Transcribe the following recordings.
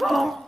Oh.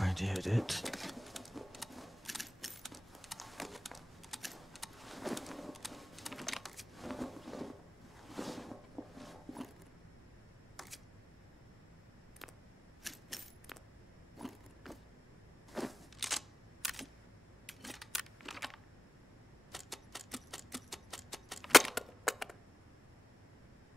I did it.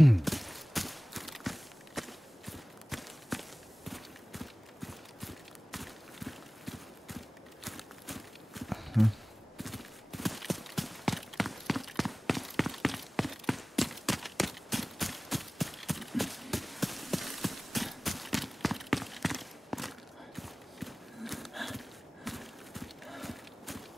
Ain't